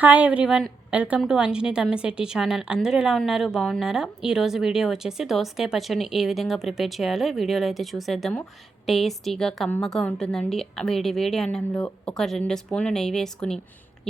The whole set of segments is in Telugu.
Hi everyone welcome to Anjani Tammisetti channel అందరూ ఎలా ఉన్నారు? బాగున్నారా? ఈరోజు వీడియో వచ్చేసి దోసకాయ పచ్చడిని ఏ విధంగా ప్రిపేర్ చేయాలో ఈ వీడియోలో అయితే చూసేద్దాము. టేస్టీగా కమ్మగా ఉంటుందండి. వేడి వేడి అన్నంలో ఒక రెండు స్పూన్లు నెయ్యి వేసుకుని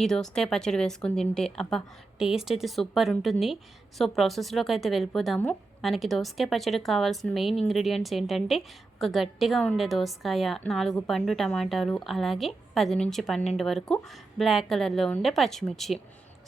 ఈ దోసకాయ పచ్చడి వేసుకుని తింటే అబ్బా టేస్ట్ అయితే సూపర్ ఉంటుంది. సో ప్రాసెస్లోకి అయితే వెళ్ళిపోదాము. మనకి దోసకాయ పచ్చడికి కావాల్సిన మెయిన్ ఇంగ్రీడియంట్స్ ఏంటంటే ఒక గట్టిగా ఉండే దోసకాయ నాలుగు పండు టమాటాలు అలాగే పది నుంచి పన్నెండు వరకు బ్లాక్ కలర్లో ఉండే పచ్చిమిర్చి.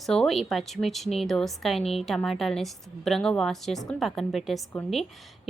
సో ఈ పచ్చిమిర్చిని దోసకాయని టమాటాలని శుభ్రంగా వాష్ చేసుకుని పక్కన పెట్టేసుకోండి.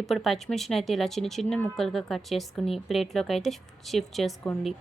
ఇప్పుడు పచ్చిమిర్చిని అయితే ఇలా చిన్న చిన్న ముక్కలుగా కట్ చేసుకుని ప్లేట్లోకి అయితే షిఫ్ట్ చేసుకోండి.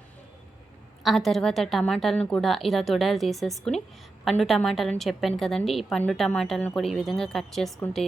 ఆ తర్వాత టమాటాలను కూడా ఇలా తొడాలు తీసేసుకుని పండు టమాటాలను చెప్పాను కదండి ఈ పండు టమాటాలను కూడా ఈ విధంగా కట్ చేసుకుంటే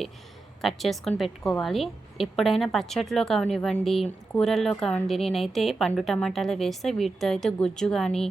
కట్ చేసుకొని పెట్టుకోవాలి. ఎప్పుడైనా పచ్చట్లో కానివ్వండి కూరల్లో కావండి నేనైతే పండు టమాటాలే వేస్తే వీటితో అయితే గుజ్జు కానీ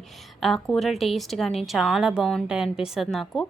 ఆ కూరల టేస్ట్ కానీ చాలా బాగుంటాయి అనిపిస్తుంది నాకు.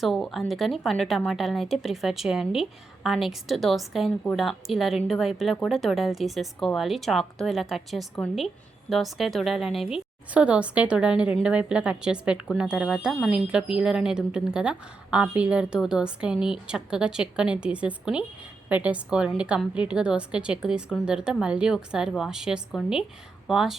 సో అందుకని పండు టమాటాలను అయితే ప్రిఫర్ చేయండి. ఆ నెక్స్ట్ దోసకాయను కూడా ఇలా రెండు వైపులా కూడా తొడలు తీసేసుకోవాలి. చాక్తో ఇలా కట్ చేసుకోండి. దోసకాయ తొడాలు అనేవి. సో దోసకాయ తొడాలని రెండు వైపులా కట్ చేసి పెట్టుకున్న తర్వాత మన ఇంట్లో పీలర్ అనేది ఉంటుంది కదా ఆ పీలర్తో దోసకాయని చక్కగా చెక్క అనేది తీసేసుకుని పెట్టేసుకోవాలండి. కంప్లీట్గా దోసకాయ చెక్క తీసుకున్న తర్వాత మళ్ళీ ఒకసారి వాష్ చేసుకోండి. వాష్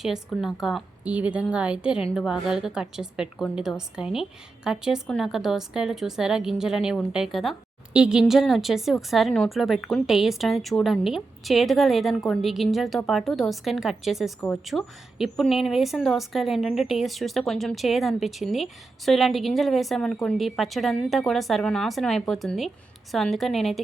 చేసుకున్నాక ఈ విధంగా అయితే రెండు భాగాలుగా కట్ చేసి పెట్టుకోండి దోసకాయని. కట్ చేసుకున్నాక దోసకాయలు చూసారా గింజలు అనేవి ఉంటాయి కదా? ఈ గింజలను వచ్చేసి ఒకసారి నోట్లో పెట్టుకుని టేస్ట్ అనేది చూడండి. చేదుగా లేదనుకోండి గింజలతో పాటు దోసకాయని కట్ చేసేసుకోవచ్చు. ఇప్పుడు నేను వేసిన దోసకాయలు ఏంటంటే టేస్ట్ చూస్తే కొంచెం చేదు అనిపించింది సో ఇలాంటి గింజలు వేసామనుకోండి పచ్చడి అంతా కూడా సర్వనాశనం అయిపోతుంది. సో అందుకని నేనైతే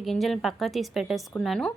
గింజలను పక్క తీసి పెట్టేసుకున్నాను.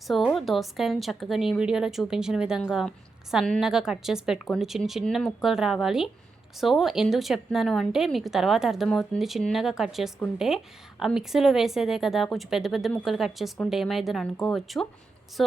సో దోసకాయలను చక్కగా నీ వీడియోలో చూపించిన విధంగా సన్నగా కట్ చేసి పెట్టుకోండి. చిన్న చిన్న ముక్కలు రావాలి. సో ఎందుకు చెప్తున్నాను అంటే మీకు తర్వాత అర్థమవుతుంది. చిన్నగా కట్ చేసుకుంటే ఆ మిక్సీలో వేసేదే కదా కొంచెం పెద్ద పెద్ద ముక్కలు కట్ చేసుకుంటే ఏమైందని అనుకోవచ్చు. సో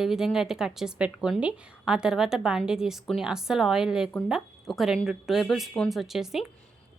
ఏ విధంగా అయితే కట్ చేసి పెట్టుకోండి. ఆ తర్వాత బాండీ తీసుకుని అస్సలు ఆయిల్ లేకుండా ఒక రెండు టేబుల్ స్పూన్స్ వచ్చేసి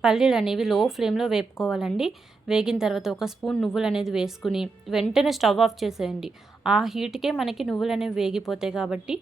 పల్లీలు అనేవి లో ఫ్లేమ్లో వేపుకోవాలండి. వేగిన తర్వాత ఒక స్పూన్ నువ్వులు అనేది వేసుకుని వెంటనే స్టవ్ ఆఫ్ చేసేయండి. ఆ హీట్కే మనకి నువ్వులు అనేవి వేగిపోతాయి కాబట్టి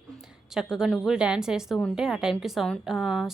చక్కగా నువ్వులు డ్యాన్స్ వేస్తూ ఉంటే ఆ టైంకి సౌండ్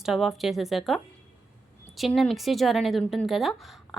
స్టవ్ ఆఫ్ చేసేసాక చిన్న మిక్సీ జార్ అనేది ఉంటుంది కదా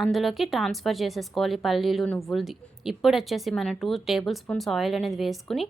అందులోకి ట్రాన్స్ఫర్ చేసేసుకోవాలి పల్లీలు నువ్వులది. ఇప్పుడు వచ్చేసి మన టూ టేబుల్ స్పూన్స్ ఆయిల్ అనేది వేసుకుని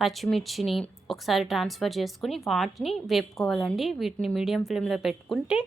పచ్చిమిర్చిని ఒకసారి ట్రాన్స్ఫర్ చేసుకుని వాటిని వేపుకోవాలండి. వీటిని మీడియం ఫ్లేమ్లో పెట్టుకుంటే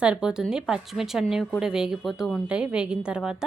సరిపోతుంది. పచ్చిమిర్చి అనేవి కూడా వేగిపోతూ ఉంటాయి. వేగిన తర్వాత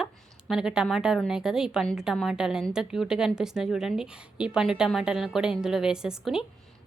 మనకి టమాటాలు ఉన్నాయి కదా ఈ పండు టమాటాలు ఎంత క్యూట్గా అనిపిస్తుందో చూడండి. ఈ పండు టమాటాలను కూడా ఇందులో వేసేసుకుని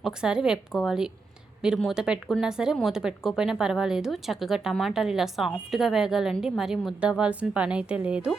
ఒకసారి వేపుకోవాలి. మీరు మూత పెట్టుకున్నా సరే మూత పెట్టుకోకపోయినా పర్వాలేదు. చక్కగా టమాటాలు ఇలా సాఫ్ట్గా వేగాలండి. మరి ముద్ద అవ్వాల్సిన పని అయితే లేదు.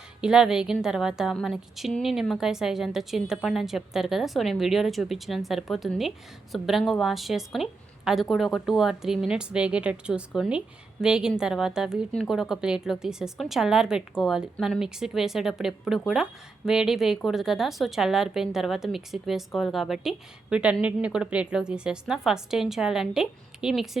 ఇలా వేగిన తర్వాత మనకి చిన్ని నిమ్మకాయ సైజ్ అంత చింతపండు అని చెప్తారు కదా సో నేను వీడియోలో చూపించినంత సరిపోతుంది. శుభ్రంగా వాష్ చేసుకుని అది కూడా ఒక టూ ఆర్ త్రీ మినిట్స్ వేగేటట్టు చూసుకోండి. వేగిన తర్వాత వీటిని కూడా ఒక ప్లేట్లోకి తీసేసుకొని చల్లారి పెట్టుకోవాలి. మనం మిక్సీకి వేసేటప్పుడు ఎప్పుడు కూడా వేడి వేయకూడదు కదా. సో చల్లారిపోయిన తర్వాత మిక్సీకి వేసుకోవాలి కాబట్టి వీటన్నిటిని కూడా ప్లేట్లోకి తీసేస్తున్నా. ఫస్ట్ ఏం చేయాలంటే ఈ మిక్సీ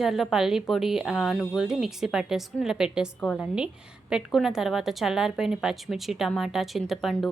జార్లో పల్లి పొడి నువ్వులది మిక్సీ పట్టేసుకుని ఇలా పెట్టేసుకోవాలండి. పెట్టుకున్న తర్వాత చల్లారిపోయిన పచ్చిమిర్చి టమాటా చింతపండు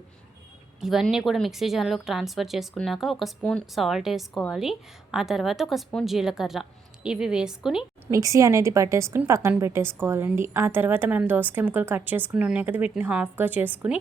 ఇవన్నీ కూడా మిక్సీ జార్లోకి ట్రాన్స్ఫర్ చేసుకున్నాక ఒక స్పూన్ సాల్ట్ వేసుకోవాలి. ఆ తర్వాత ఒక స్పూన్ జీలకర్ర. ఇవి వేసుకుని మిక్సీ అనేది పట్టేసుకుని పక్కన పెట్టేసుకోవాలండి. ఆ తర్వాత మనం దోసకాయ ముక్కలు కట్ చేసుకుని ఉన్నాయి కదా వీటిని హాఫ్గా చేసుకుని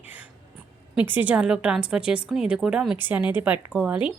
మిక్సీ జార్లోకి ట్రాన్స్ఫర్ చేసుకుని ఇది కూడా మిక్సీ అనేది పట్టుకోవాలి.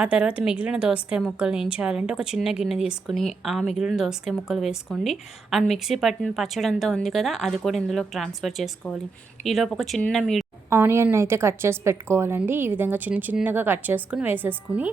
ఆ తర్వాత మిగిలిన దోసకాయ ముక్కలు ఏం చేయాలంటే ఒక చిన్న గిన్నె తీసుకుని ఆ మిగిలిన దోసకాయ ముక్కలు వేసుకోండి. అండ్ మిక్సీ పట్టిన పచ్చడి అంతా ఉంది కదా అది కూడా ఇందులో ట్రాన్స్ఫర్ చేసుకోవాలి. ఈలోపు ఒక చిన్న మీడియం ఆనియన్ అయితే కట్ చేసి పెట్టుకోవాలండి. ఈ విధంగా చిన్న చిన్నగా కట్ చేసుకుని వేసేసుకుని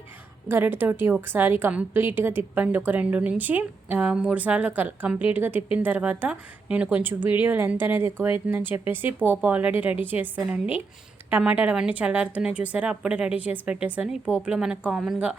గరిటతోటి ఒకసారి కంప్లీట్గా తిప్పండి. ఒక రెండు నుంచి మూడు సార్లు కంప్లీట్గా తిప్పిన తర్వాత నేను కొంచెం వీడియో లెంత్ అనేది ఎక్కువైతుందని చెప్పేసి పోపు ఆల్రెడీ రెడీ చేస్తానండి. టమాటాలు అవన్నీ చల్లారుతున్నాయి చూసారా? అప్పుడే రెడీ చేసి పెట్టేసాను ఈ పోపులో మనకు కామన్గా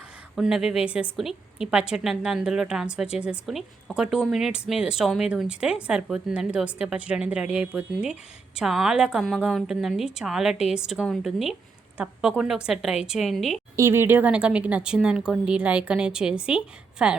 ఉన్నవి వేసేసుకుని ఈ పచ్చడిని అంతా అందులో ట్రాన్స్ఫర్ చేసేసుకుని ఒక టూ మినిట్స్ మీద స్టవ్ మీద ఉంచితే సరిపోతుందండి. దోసకాయ పచ్చడి అనేది రెడీ అయిపోతుంది. చాలా కమ్మగా ఉంటుందండి. చాలా టేస్ట్గా ఉంటుంది. తప్పకుండా ఒకసారి ట్రై చేయండి. ఈ వీడియో కనుక మీకు నచ్చిందనుకోండి లైక్ అనేది చేసి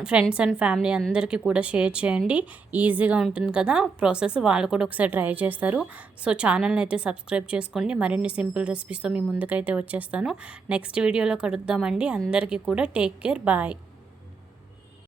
ఫ్రెండ్స్ అండ్ ఫ్యామిలీ అందరికీ కూడా షేర్ చేయండి. ఈజీగా ఉంటుంది కదా ప్రాసెస్ వాళ్ళు కూడా ఒకసారి ట్రై చేస్తారు. సో ఛానల్ని అయితే సబ్స్క్రైబ్ చేసుకోండి. మరిన్ని సింపుల్ రెసిపీస్తో మీ ముందుకైతే వచ్చేస్తాను. నెక్స్ట్ వీడియోలో కడుద్దామండి అందరికీ కూడా టేక్ కేర్. బాయ్.